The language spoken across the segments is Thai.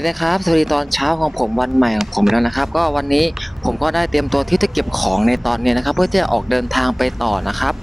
วัสดีนะครับ สวัสดีตอนเช้าของผมวันใหม่ของผมแล้วนะครับ ก็วันนี้ผมก็ได้เตรียมตัวที่จะเก็บของในตอนนี้นะครับ เพื่อที่จะออกเดินทางไปต่อนะครับ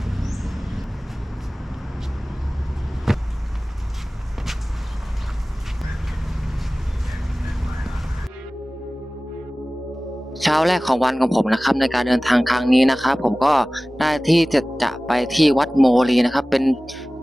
เช้าแรกของวันของผมนะครับในการเดินทางครั้งนี้นะครับ ผมก็ได้ที่จะจะไปที่วัดโมลีนะครับ เป็น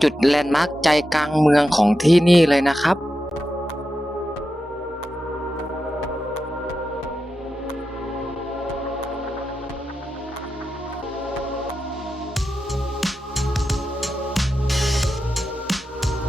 จุดแลนด์มาร์คใจกลางเมืองของที่นี่เลยนะครับ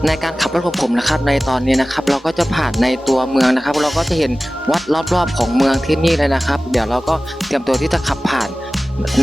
ในการขับรถของผมนะครับ ในตอนนี้นะครับ เราก็จะผ่านในตัวเมืองนะครับ เราก็จะเห็นวัดรอบๆของเมืองที่นี่เลยนะครับ เดี๋ยวเราก็เตรียมตัวที่จะขับผ่าน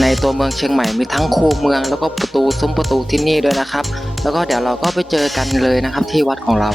ในตัวเมืองเชียงใหม่มีทั้งคูเมือง แล้วก็ประตูซุ้มประตูที่นี่ด้วยนะครับ แล้วก็เดี๋ยวเราก็ไปเจอกันเลยนะครับที่วัดของเรา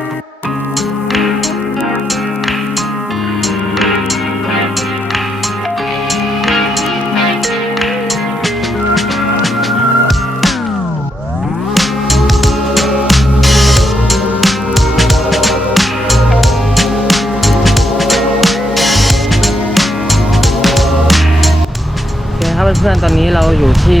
พื่อนๆตอนนี้เราอยู่ที่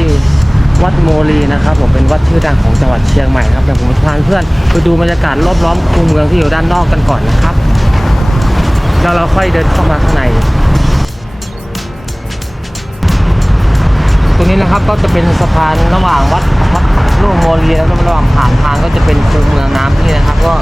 วัดโมลีนะครับผมเป็นวัดชื่อดังของจังหวัดเชียงใหม่ครับเดี๋ยวผมจะพาเพื่อนไปดูบรรยากาศรอบล้อมคูเมืองที่อยู่ด้านนอกกันก่อนนะครับแล้วเราค่อยเดินเข้ามาข้างใน รงนี้นะครับก็จะเป็นสะพานระหว่างวัดวัดลูกโมรีแล้วก็ระหว่างผ่านทางก็จะเป็นคูเมืองน้ำนี่นะครับ ก็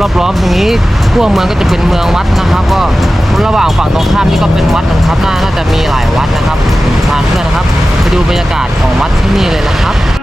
รอบล้อมตรงนี้ทั่วเมืองก็จะเป็นเมืองวัดนะครับ ก็ระหว่างฝั่งตรงข้ามนี่ก็เป็นวัดนะครับน่าจะมีหลายวัดนะครับทานเพื่อนนะครับ ไปดูบรรยากาศของวัดที่นี่เลยนะครับ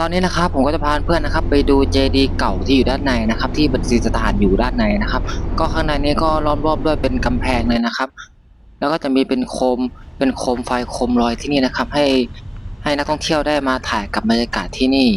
ตอนนี้นะครับผมก็จะพาเพื่อนนะครับ ไปดูเจดีย์เก่าที่อยู่ด้านในนะครับ ที่ประดิษฐานอยู่ด้านในนะครับ ก็ข้างในนี้ก็ล้อมรอบด้วยเป็นกำแพงเลยนะครับ แล้วก็จะมีเป็นโคมเป็นโคมไฟโคมลอยที่นี่นะครับ ให้ให้นักท่องเที่ยวได้มาถ่ายกับบรรยากาศที่นี่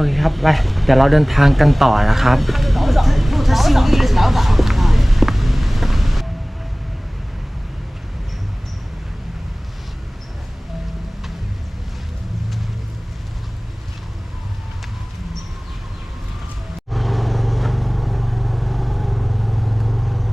อเคครับไปเดี๋ยวเราเดินทางกันต่อนะครับ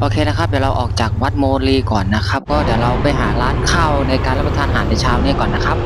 โอเคนะครับเดี๋ยวเราออกจากวัดโมลีก่อนนะครับ ก็เดี๋ยวเราไปหาร้านข้าวในการรับประทานอาหารในเช้านี้ก่อนนะครับ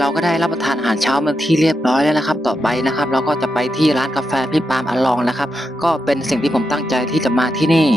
เราก็ได้รับประทานอาหารเช้ามาที่เรียบร้อยแล้วนะครับ ต่อไปนะครับ เราก็จะไปที่ร้านกาแฟพี่ปาล์มอลองนะครับ ก็เป็นสิ่งที่ผมตั้งใจที่จะมาที่นี่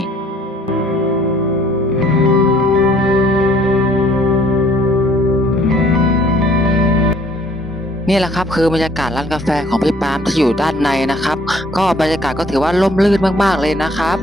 นี่แหละครับคือบรรยากาศร้านกาแฟของพี่ปาล์มที่อยู่ด้านในนะครับ ก็บรรยากาศก็ถือว่าร่มรื่นมากๆเลยนะครับ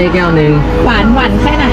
ปาล์มเอาลาเต้แก้วหนึ่งหวานหวานแค่ไหน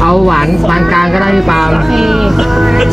เอาหวานปานกลางก็ได้พี่ปาล์มโอเค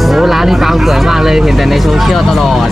โอ้ร้านพี่ปาล์มสวยมากเลยเห็นแต่ในโซเชียลตลอด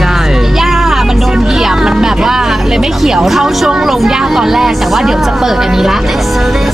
ใช่หญ้ามันโดนเหยียบมันแบบว่าเลยไม่เขียวเท่าช่วงลงหญ้าตอนแรก แต่ว่าเดี๋ยวจะเปิดอันนี้ละ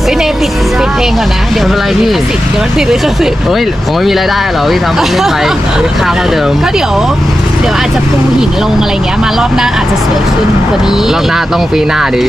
เฮ้ยเนยปิดปิดเพลงก่อนนะ เดี๋ยวไม่เป็นไรพี่ติดเดี๋ยวมันติดลิขสิทธิ์เฮ้ยผมไม่มีรายได้หรอกพี่ทำเล่นไปค่าเท่าเดิม ก็เดี๋ยวเดี๋ยวอาจจะปูหินลงอะไรเงี้ยมารอบหน้าอาจจะสวยขึ้นกว่านี้รอบหน้าต้องปีหน้าดิ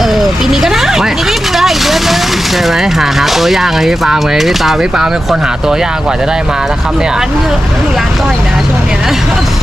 เออปีนี้ก็ได้ไม่ ปีนี้ก็ดูได้อีกเดือนนึงใช่ไหมหาหาตัวยากไงพี่ปาล์มไงพี่ตาพี่ปาล์มเป็นคนหาตัวยากกว่าจะได้มานะครับเนี่ยร้านเยอะอยู่ร้านก้อยนะช่วงเนี้ย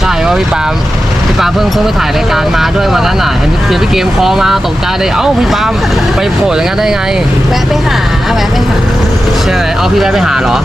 ใช่ว่าพี่ปาล์มพี่ปาล์มเพิ่งเพิ่งไปถ่ายรายการมาด้วยวันนั้นน่ะเห็นเห็นพี่เกมคอมาตกใจเลยเอ้าพี่ปาล์มไปโผล่อย่างนั้นได้ไงแวะไปหาแวะไปหาใช่ไหมเอาพี่แวะไปหาเหรอ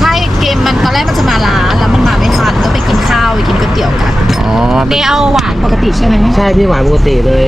ใช่เกมมันตอนแรกมันจะมาร้านแล้วมันมาไม่ทันก็ไปกินข้าวไปกินก๋วยเตี๋ยวกันอ๋อเนยเอาหวานปกติใช่ไหมใช่พี่หวานปกติเลย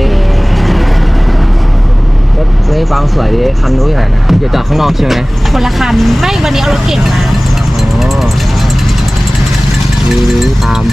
รถนี่บางสวยดีคันนู้นใหญ่นะอย่าจอดข้างนอกใช่ไหมคนละคันไม่วันนี้เอารถเก่งมาอ๋อมีมีตาม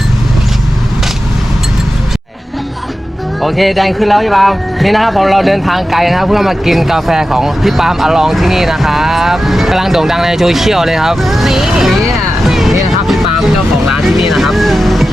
โอเคแดงขึ้นแล้วพี่ปาล์มนี่นะครับพอเราเดินทางไกลนะครับ เพื่อมากินกาแฟของพี่ปาล์มอลองที่นี่นะครับกำลังโด่งดังในโซเชียลเลยครับนี่นี่อะนี่นะครับพี่ปาล์มเจ้าของร้านที่นี่นะครับ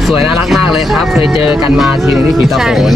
สวยน่ารักมากเลย ครับ เคยเจอกันมาทีนึงที่ผีตาโขน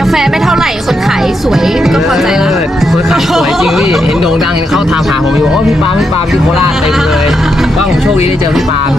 กาแฟไม่เท่าไหร่คนขายสวยก็พอใจแล้วเออคนขับสวยจริงพี่เห็นโด่งดังเห็นเข้าทามหาผมอยู่โอ้พี่ปาล์มพี่ปาล์มที่โคราชเต็มเลยว่าผมโชคดีได้เจอพี่ปาล์ม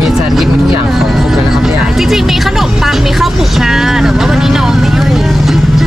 มีแซนด์วิชมีทุกอย่างของครบเลยนะครับเนี่ยจริงๆมีขนมปังมีข้าวปลุกงาแต่ว่าวันนี้น้องไม่อยู่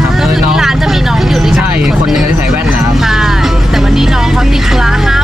ครับก็เอคืออน้องที่ร้านจะมีน้องอยู่ด้วยกัใช่คนหนึ่งที่ใส่แว่นนะครับใช่แต่วันนี้น้องเขาติดธุระห้า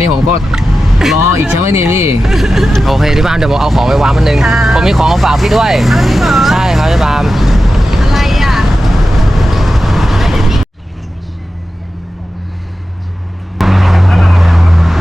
นี่ผมก็รออีกใช่ไหมเนี่ยพี่ โอเคที่บ้านเดี๋ยวผมเอาของไปวางมันหนึงผมมีของมาฝากพี่ด้วยอ้าวพี่หมอใช่ครับพี่ปาล์มอะไรอะ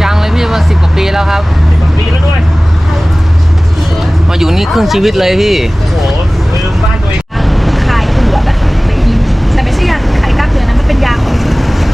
ยังเลยพี่มาสิบกว่าปีแล้วครับปีแล้วด้วย มาอยู่นี่ครึ่งชีวิตเลยพี่ โอ้โห ลืมบ้านตัวเอง คลายปวดอะไปกินแต่ไม่ใช่ยาคลายกล้ามเนื้อนะมันเป็นยาของ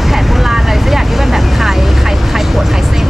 แผนโบราณอะไรสักอย่างที่มันแบบคลายคลายคลาย ปวดคลายเส้น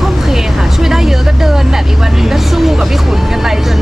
ก็โอเคค่ะ ช่วยได้เยอะก็เดินแบบอีกวันหนึงก็สู้กับพี่ขุนกันไปจน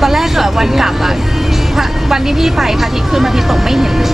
ตอนแรกอะวันกลับอะพระวันที่พี่ไปพระอาทิตย์ขึ้นพระอาทิตย์ตกไม่เห็นเลย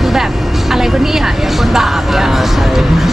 คือแบบอะไรก็นี่ยอย่างคนบาปเนี่ยใช่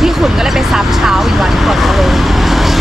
พี่ขุนก็เลยไปซับเช้าอีกวันก่อนจะลง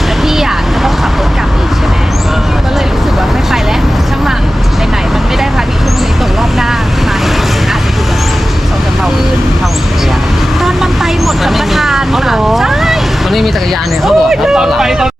แล้วพี่อะจะต้องขับรถกลับอีกใช่ไหมก็เลยรู้สึกว่าไม่ไปแล้วช่างมันไหนๆมันไม่ได้พาที่ขึ้นเลยตกรอบหน้ามาอีกอาจจะอยู่แบบ สองสามเท่าขึ้นเท่าตอนมันไปหมดสัมปทานอ๋อเหรอ ใช่ มันไม่มีจักรยานเนี่ยเขาบอกตอนหลังไปตอน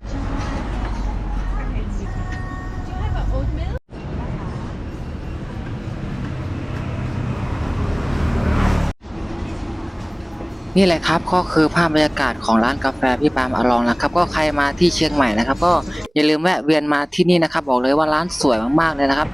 นี่แหละครับก็คือภาพบรรยากาศของร้านกาแฟพี่ปามอลองนะครับ ก็ใครมาที่เชียงใหม่นะครับ ก็อย่าลืมแวะเวียนมาที่นี่นะครับ บอกเลยว่าร้านสวยมากๆเลยนะครับ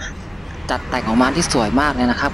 จัดแต่งออกมาที่สวยมากเลยนะครับ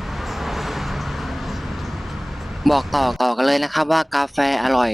บอกต่อต่อกันเลยนะครับว่ากาแฟอร่อย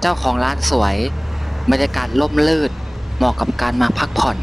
เจ้าของร้านสวย บรรยากาศร่มรื่นเหมาะกับการมาพักผ่อน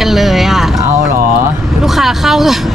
กันเลยอะ เอาเหรอ ลูกค้าเข้า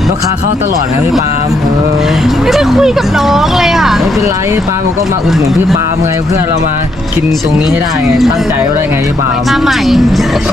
ลูกค้าเข้าตลอดนะพี่ปาล์มเออไม่ได้คุยกับน้องเลยอะ ไม่เป็นไรพี่ปาล์มก็มาอุดหนุนพี่ปาล์มไงเพื่อเรามากินตรงนี้ให้ได้ไงตั้งใจไว้ได้ไงพี่ปาล์มมาใหม่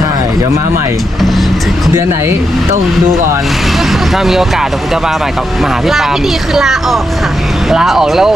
ใช่เดี๋ยวมาใหม่ เดือนไหนต้องดูก่อน ถ้ามีโอกาสเดี๋ยวผมจะมาใหม่กับมาหาพี่ลาปาล์มที่ดีคือลาออกค่ะ ลาออกแล้ว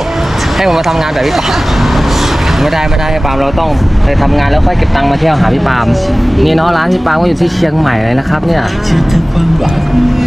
ให้ผมมาทำงานแบบพี่ปาล์ม ไม่ได้ไม่ได้พี่ปาล์มเราต้องไปทำงานแล้วค่อยเก็บตังค์มาเที่ยวหาพี่ปาล์มนี่เนาะร้านพี่ปาล์มก็อยู่ที่เชียงใหม่เลยนะครับเนี่ย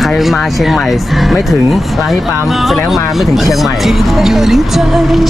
ใครมาเชียงใหม่ไม่ถึงร้านพี่ปาล์มแสดงว่ามาไม่ถึงเชียงใหม่อยู่ในใจ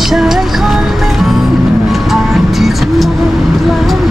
ชายคนหนึ่งอาจที่จะมองแล้ว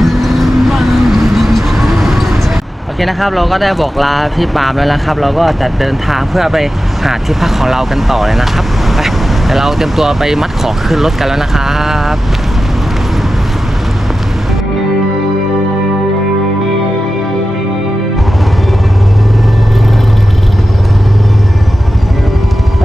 โอเคนะครับเราก็ได้บอกลาพี่ปาล์มแล้วนะครับ เราก็จะเดินทางเพื่อไปหาที่พักของเรากันต่อเลยนะครับไปเดี๋ยวเราเตรียมตัวไปมัดของขึ้นรถกันแล้วนะครับ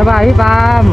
บายพี่ปาล์ม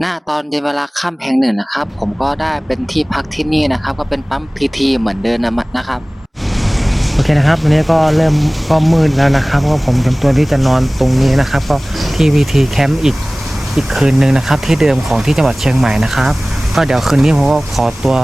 หน้าตอนเย็นเวลาค่ำแห่งหนึ่งนะครับ ผมก็ได้เป็นที่พักที่นี่นะครับ ก็เป็นปั๊มพีทีเหมือนเดิมนะนะครับ โอเคนะครับวันนี้ก็เริ่มก็มืดแล้วนะครับก็ผมเตรียมตัวที่จะนอนตรงนี้นะครับ ก็ที่วีทีแคมป์อีกอีกคืนหนึ่งนะครับ ที่เดิมของที่จังหวัดเชียงใหม่นะครับ ก็เดี๋ยวคืนนี้ผมก็ขอตัว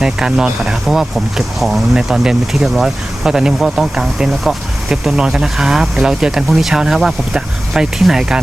ในการนอนก่อนนะครับ เพราะว่าผมเก็บของในตอนเย็นเป็นที่เรียบร้อยเพราะตอนนี้ผมก็ต้องกางเต็นท์แล้วก็เตรียมตัวนอนกันนะครับเดี๋ยวเราเจอกันพรุ่งนี้เช้านะครับ ว่าผมจะไปที่ไหนกัน